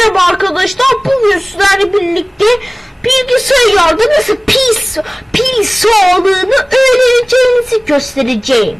Merhaba arkadaşlar. Bugün sizlerle birlikte bilgisayarda nasıl pil, pil sağlığını öğreneceğinizi göstereceğim.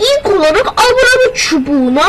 İlk olarak abone çubuğuna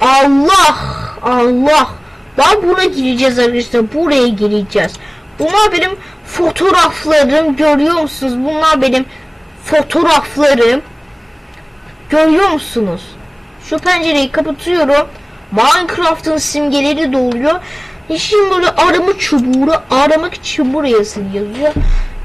Allah Allah daha buna gireceğiz arkadaşlar. Buraya gireceğiz. Bunlar benim fotoğraflarım. Görüyor musunuz? Bunlar benim fotoğraflarım. Görüyor musunuz? Şu pencereyi kapatıyorum. Minecraft'ın simgeleri doğuyor. E Şimdi böyle arama çubuğunu aramak için buraya yazıyor.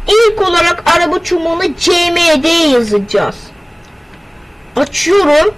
İlk olarak arama çubuğuna CMD yazacağız. Açıyorum.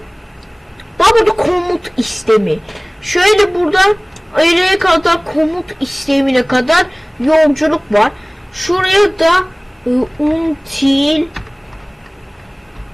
Daha burada komut istemi. Şöyle buradan ileriye kadar komut istemine kadar yolculuk var. Şuraya da e, until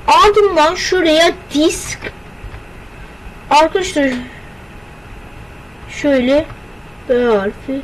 ardından şuraya disk arkadaşlar şöyle B harfi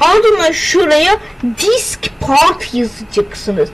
ardından şuraya disk part yazacaksınız.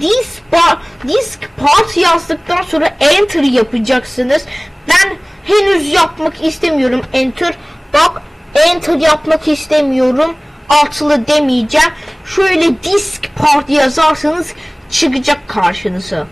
Disk part, disk part yazdıktan sonra enter yapacaksınız. Ben henüz yapmak istemiyorum enter. Bak enter yapmak istemiyorum. Altılı demeyeceğim. Şöyle disk part yazarsanız çıkacak karşınıza.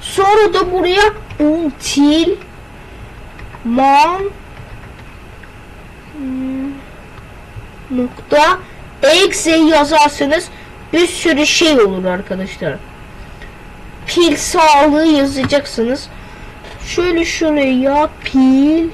Sonra da buraya until hmm, nokta exe yazarsanız bir sürü şey olur arkadaşlar. Pil sağlığı yazacaksınız. Şöyle şuraya pil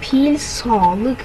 pil sağlığı.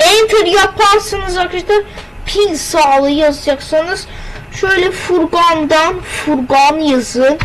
Enter yaparsınız arkadaşlar. Pil sağlığı yazacaksanız şöyle Furkan'dan Furkan yazın.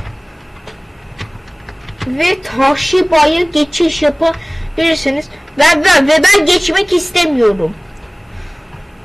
Ve Taşiba'ya geçiş yapabilirsiniz. Ben, ben, ve ben geçmek istemiyorum.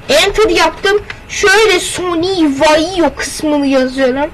Enter yaptım. Şöyle Sony Vaio kısmını yazıyorum.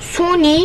Sony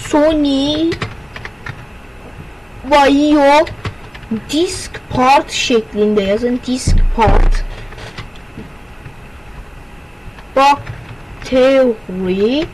Sony Vaio disk part şeklinde yazın. Disk part. Bak teori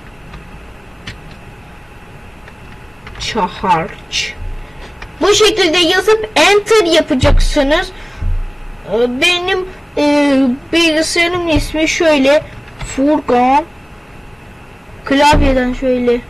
charge. Bu şekilde yazıp enter yapacaksınız. Ee, Benim e, bilgisayarımın ismi şöyle Furkan klavyeden şöyle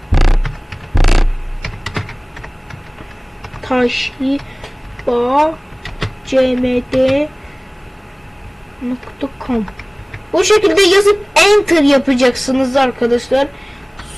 Taşiba cmd.com Bu şekilde yazıp enter yapacaksınız arkadaşlar.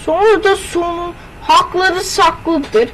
Sonra da sonu hakları saklıdır.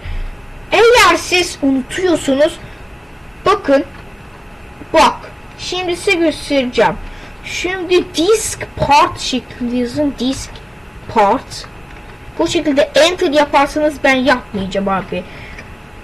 Eğer siz unutuyorsunuz bakın bak şimdi size göstereceğim. Şimdi disk part şeklinde yazın disk part. Bu şekilde enter yaparsanız ben yapmayacağım abi.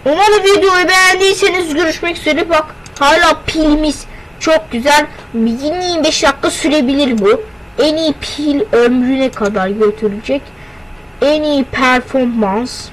Umarım videoyu beğendiyseniz görüşmek üzere bak hala pilimiz çok güzel 20-25 dakika sürebilir bu. En iyi pil ömrüne kadar götürecek. En iyi performans.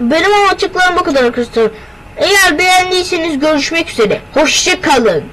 Benim açıklarım bu kadar arkadaşlar. Eğer beğendiyseniz görüşmek üzere. Hoşça kalın.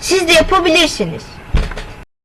Siz de yapabilirsiniz.